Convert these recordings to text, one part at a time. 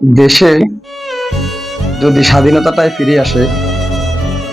দেশে যদি স্বাধীনতাটাই ফিরে আসে,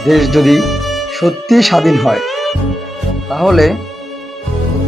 দেশ যদি সত্যি স্বাধীন হয়, তাহলে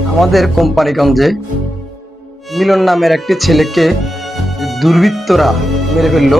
আমাদের কোম্পানিগঞ্জে মিলন নামের একটি ছেলেকে দুর্বৃত্তরা মেরে ফেলল।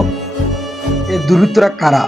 এই দুর্বৃত্তরা কারা?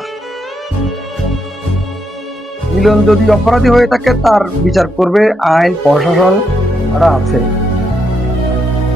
মিলন যদি অপরাধী হয়ে থাকে, তার বিচার করবে আইন, প্রশাসন আছে।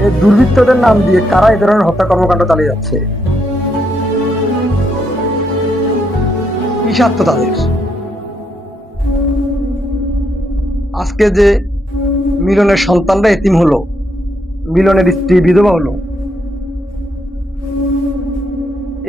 এই দুর্বৃত্তদের নাম দিয়ে কারা এ ধরনের হত্যা কর্মকাণ্ড চালিয়ে যাচ্ছে? তাদের। আজকে যে মিলনের সন্তানরা এতিম হলো, মিলনের স্ত্রী বিধবা হলো,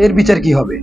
এর বিচার কি হবে?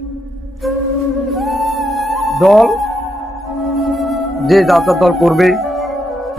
দল, যে যার দল করবে,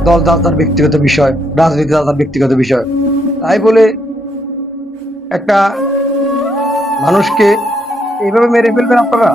দল যার ব্যক্তিগত বিষয়, রাজনীতি যার ব্যক্তিগত বিষয় তাই বলে একটা মানুষকে এইভাবে মেরে ফেলবেন আপনারা?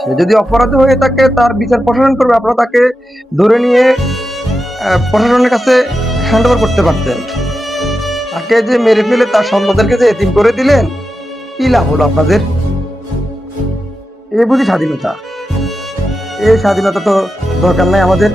সে যদি অপরাধী হয়ে থাকে, তার বিচার প্রশাসন করবে। আপনারা তাকে ধরে নিয়ে প্রশাসনের কাছে হ্যান্ড ওভার করতে পারতেন। তাকে যে মেরে ফেলে, তার সন্তানদেরকে যে এতিম করে দিলেন, কি লাভ হলো আপনাদের? এই বুঝি স্বাধীনতা। এই স্বাধীনতা তো দরকার নাই আমাদের।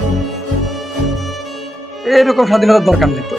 এরকম স্বাধীনতার দরকার নেই তো।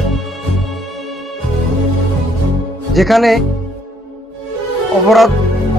যেখানে অপরাধ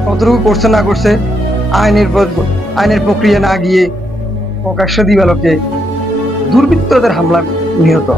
কতটুকু করছে না করছে, আইনের আইনের প্রক্রিয়া না গিয়ে প্রকাশ্য দিবালোকে দুর্বৃত্তদের হামলা নিহত।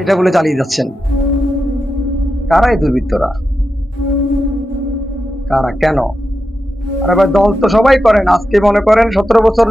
এটা বলে চালিয়ে যাচ্ছেন। কারা এই দুর্বৃত্তরা? কারা? কেন? আরে ভাই, দল তো সবাই করেন। আজকে মনে করেন সতেরো বছর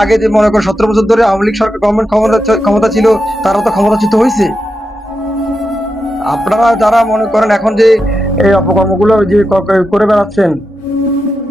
আগে যে মনে করেন সতেরো বছর ধরে আওয়ামী লীগ সরকার গভর্নমেন্ট ক্ষমতা ক্ষমতা ছিল তারা তো ক্ষমতাচ্যুত হয়েছে আপনারা যারা মনে করেন এখন যে এই অপকর্মগুলো যে করে বেড়াচ্ছেন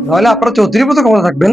নাহলে আপনারা চৌত্রিশ বছর ক্ষমতা থাকবেন।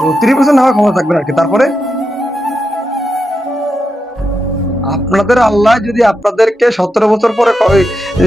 চৌত্রিশ বছর না হয় ক্ষমতা থাকবেন আর কি। তারপরে আপনাদের আল্লাহ যদি আপনাদেরকে সতেরো বছর পরে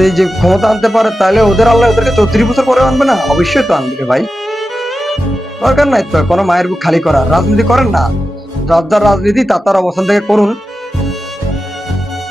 এই যে ক্ষমতা আনতে পারে, তাহলে ওদের আল্লাহ ওদেরকে চৌত্রিশ বছর পরে আনবে না? অবশ্যই তো আনবে ভাই। দরকার নাই তো, কোনো মায়ের বুক খালি করা। রাজনীতি করেন না। যার যার রাজনীতি, তার তার অবস্থান থেকে করুন।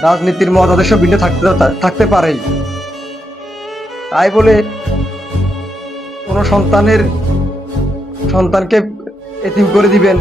রাজনীতির মতাদর্শ ভিন্ন থাকতে থাকতে পারে তাই বলে কোনো সন্তানের সন্তানকে এতিম করে দিবেন,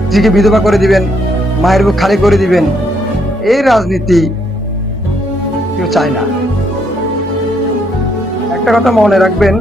স্ত্রীকে বিধবা করে দিবেন, মায়ের বুক খালি করে দিবেন, এই রাজনীতি কেউ চায় না। একটা কথা মনে রাখবেন,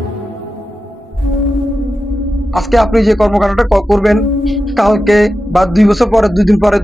আজকে আপনি যে কর্মকাণ্ডটা করবেন, কালকে বা দুই বছর পরে, দুই দিন পরে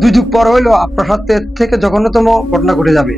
দুই যুগ পর হইলেও আপনার সাথে থেকে জঘন্যতম ঘটনা ঘটে যাবে।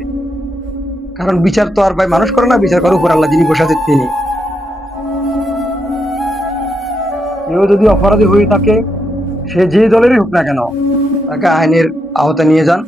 কারণ বিচার তো আর ভাই মানুষ করে না, বিচার করে উপর আল্লাহ যিনি বসে আছেন তিনি। কেউ যদি অপরাধী হয়ে থাকে, সে যে দলেরই হোক না কেন, তাকে আইনের আওতায় নিয়ে যান,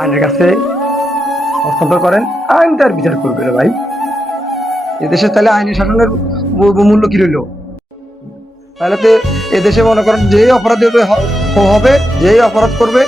আইনের কাছে হস্তান্তর করেন, আইন তার বিচার করবে রে ভাই। এদেশে তাহলে আইনের শাসনের মূল্য কি রইল? তাহলে তো এদেশে মনে করেন যেই অপরাধী হবে যেই অপরাধ করবে,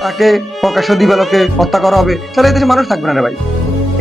তাকে প্রকাশ্য দিবালোকে হত্যা করা হবে। তাহলে এদেশে মানুষ থাকবে না রে ভাই।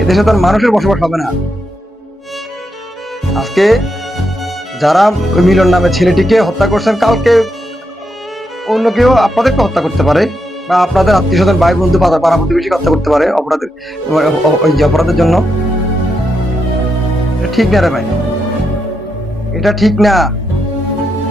এদেশে তার মানুষের বসবাস হবে না। আজকে যারা মিলন নামে ছেলেটিকে হত্যা করছেন, কালকে অন্য কেউ আপনাদেরকে হত্যা করতে পারে বা আপনাদের আত্মীয় স্বজন ভাই বন্ধু পাড়া প্রতিবেশী হত্যা করতে পারে অপরাধের, ওই যে অপরাধের জন্য। ঠিক না রে ভাই। এটা ঠিক না।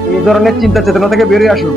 এই ধরনের চিন্তা চেতনা থেকে বেরিয়ে আসুন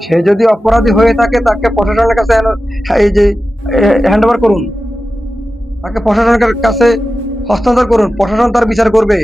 সে যদি অপরাধী হয়ে থাকে, তাকে প্রশাসনের কাছে এই যে হ্যান্ড ওভার করুন। তাকে প্রশাসনের কাছে হস্তান্তর করুন। প্রশাসন তার বিচার করবে।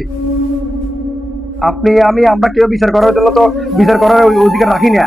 আপনি, আমি, আমরা কেউ বিচার করার জন্য তো বিচার করার অধিকার রাখি না।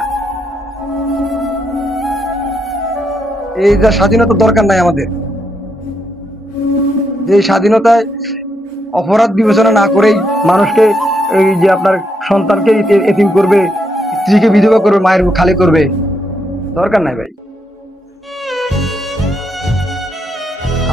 এই যা স্বাধীনতা দরকার নাই আমাদের। যে স্বাধীনতায় অপরাধ বিবেচনা না করেই মানুষকে এই যে আপনার সন্তানকে এতিম করবে, স্ত্রীকে বিধবা করবে, মায়ের খালি করবে, দরকার নাই ভাই।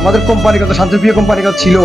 আমাদের কোম্পানি কত শান্তিপ্রিয় কোম্পানি কত ছিল।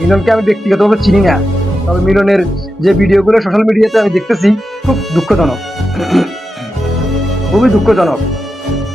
মিলনকে আমি ব্যক্তিগতভাবে চিনি না, তবে মিলনের যে ভিডিওগুলো সোশ্যাল মিডিয়াতে আমি দেখতেছি, খুব দুঃখজনক। খুবই দুঃখজনক।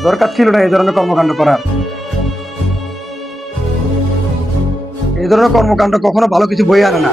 দরকার ছিল না এই ধরনের কর্মকাণ্ড করার। এই ধরনের কর্মকাণ্ড কখনো ভালো কিছু বয়ে আনে না।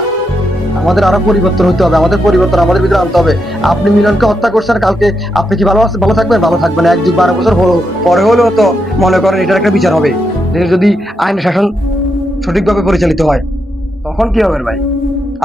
আমাদের আরও পরিবর্তন হতে হবে, আমাদের পরিবর্তন আমাদের ভিতরে আনতে হবে। আপনি মিলনকে হত্যা করছেন কালকে, আপনি কি ভালো আছেন? ভালো থাকবেন? ভালো থাকবেন। এক যুগ বারো বছর হলো, পরে হলেও তো মনে করেন এটার একটা বিচার হবে। যদি আইন শাসন সঠিকভাবে পরিচালিত হয়, তখন কি হবে ভাই?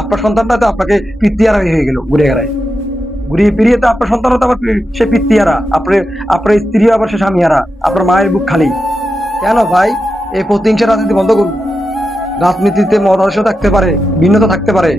আপনার সন্তানটা তো আপনাকে পিত্তিয়ারা হয়ে গেল ঘুরে গেড়ায় ঘুরিয়ে ফিরিয়ে তো আপনার সন্তানও তো আবার সে পিত্তিয়ারা। আপনার আপনার স্ত্রীও আবার সে স্বামীহারা আপনার মায়ের বুক খালি। কেন ভাই? এই প্রতিহিংসা রাজনীতি বন্ধ করুন। রাজনীতিতে মতাদর্শ থাকতে পারে, ভিন্নতা থাকতে পারে।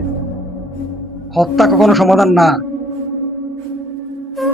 হত্যা কখনো সমাধান না।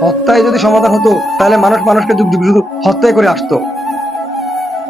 হত্যায় যদি সমাধান হতো, তাহলে মানুষ মানুষকে যুগ যুগ শুধু হত্যাই করে আসতো।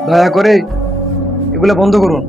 দয়া করে এগুলো বন্ধ করুন।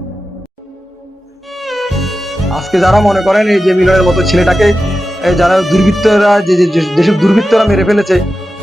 আজকে যারা মনে করেন এই যে মিলনের মতো ছেলেটাকে যারা দুর্বৃত্তরা, যে যেসব দুর্বৃত্তরা মেরে ফেলেছে,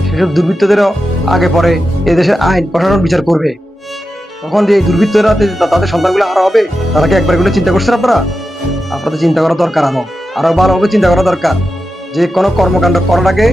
সেসব দুর্বৃত্তদেরও আগে পরে এই দেশের আইন প্রশাসন বিচার করবে। তখন যে দুর্বৃত্তরা তাদের সন্তানগুলো আরও হবে, তারা কি একবার এগুলো চিন্তা করছেন আপনারা? আপনাদের চিন্তা করা দরকার আরও আরও ভালোভাবে চিন্তা করা দরকার। যে কোনো কর্মকাণ্ড করার আগে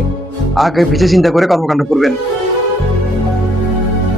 আগে পিছিয়ে চিন্তা করে কর্মকাণ্ড করবেন।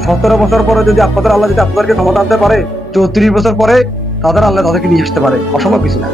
সতেরো বছর পরে যদি আপনাদের আল্লাহ যদি আপনাদেরকে ক্ষমতা আনতে পারে, চৌত্রিশ বছর পরে তাদের আল্লাহ তাদেরকে নিয়ে আসতে পারে। অসম্ভব কিছু না।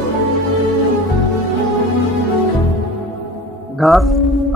গাছ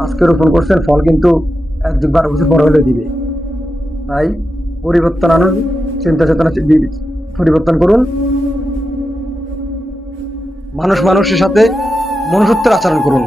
আজকে রোপণ করছেন, ফল কিন্তু এক যুগ বারো বছর পরে হলে দিবে। তাই পরিবর্তন আনুন। চিন্তা চেতনা পরিবর্তন করুন। মানুষ মানুষের সাথে মনুষ্যত্বের আচরণ করুন।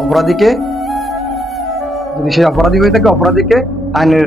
অপরাধীকে, যদি সে অপরাধী হয়ে থাকে, অপরাধীকে আইনের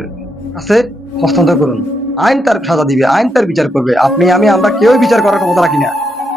কাছে হস্তান্তর করুন। আইন তার সাজা দিবে, আইন তার বিচার করবে। আপনি, আমি, আমরা কেউই বিচার করার ক্ষমতা রাখি না।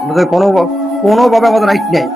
আমাদের কোনো কোনোভাবে আমাদের রাইট নেই।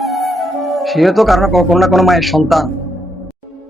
সে তো কারণ কোনো না কোনো মায়ের সন্তান,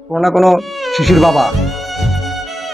কোনো না কোনো শিশুর বাবা।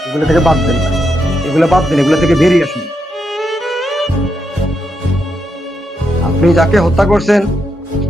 এগুলো থেকে বাদ দেন। না। এগুলো বাদ দেন, এগুলো থেকে বেরিয়ে আসুন। আপনি যাকে হত্যা করছেন,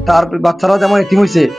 তার বাচ্চারা যেমন এতিম হয়েছে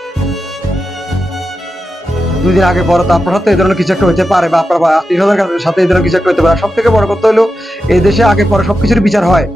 দুই দিন আগে পরে তো আপনার সাথে এই ধরনের কিছু একটা হতে পারে, বা আপনার আত্মীয় সাথে এই ধরনের কিছু একটা হতে পারে। সব থেকে বড় কথা হলো, এই দেশে আগে পরে সবকিছুর বিচার হয়।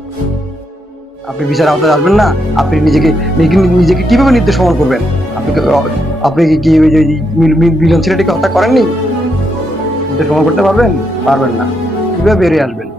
আপনি বিচার আওতায় আসবেন না, আপনি নিজেকে নিজেকে- কীভাবে নির্দেশ প্রমাণ করবেন? আপনি আপনি কি- মিলন ছেলেটিকে হত্যা করেননি? নির্দেশ প্রমাণ করতে পারবেন? পারবেন না। কীভাবে বেরিয়ে আসবেন?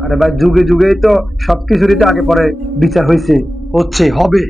আরে ভাই, যুগে যুগেই তো সবকিছুরই তো আগে পরে বিচার হয়েছে হচ্ছে, হবে।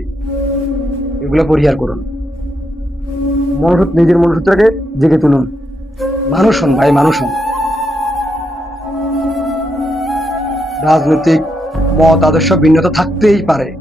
এগুলো পরিহার করুন। মনুষ্য, নিজের মনুষ্যত্বকে জেগে তুলুন। মানুষ হন ভাই, মানুষ হন। রাজনৈতিক মত, আদর্শ ভিন্নতা থাকতেই পারে।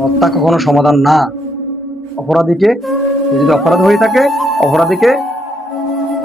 হত্যা কখনো সমাধান না। অপরাধীকে, যদি অপরাধ হয়ে থাকে, অপরাধীকে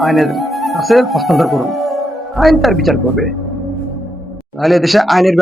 আইনের কাছে হস্তান্তর করুন। আইন তার বিচার করবে। নাহলে দেশে আইনের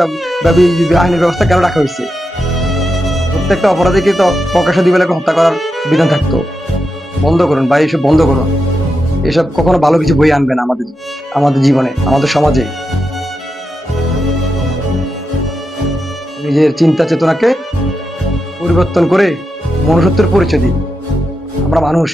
আইনের ব্যবস্থা কেন রাখা হয়েছে? প্রত্যেকটা অপরাধীকে তো প্রকাশ দিবেলাকে হত্যা করার বিধান থাকতো। বন্ধ করুন ভাই, এসব বন্ধ করুন। এসব কখনো ভালো কিছু বই আনবে না আমাদের আমাদের জীবনে, আমাদের সমাজে। নিজের চিন্তা চেতনাকে পরিবর্তন করে মনুষ্যত্বের পরিচয় দিই আমরা মানুষ।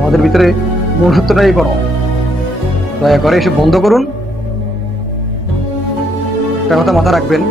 আমাদের ভিতরে মনুষ্যত্বটাই বড়। দয়া করে এসে বন্ধ করুন। একটা কথা মাথা রাখবেন।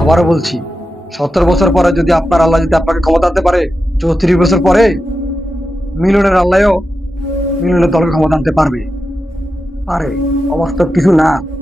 আবারও বলছি, সত্তর বছর পরে যদি আপনার আল্লাহ যদি আপনাকে ক্ষমতা আনতে পারে, চৌত্রিশ বছর পরে মিলনের আল্লাহও মিলনের দলকে ক্ষমতা আনতে পারবে। পারে অবাস্তব কিছু না।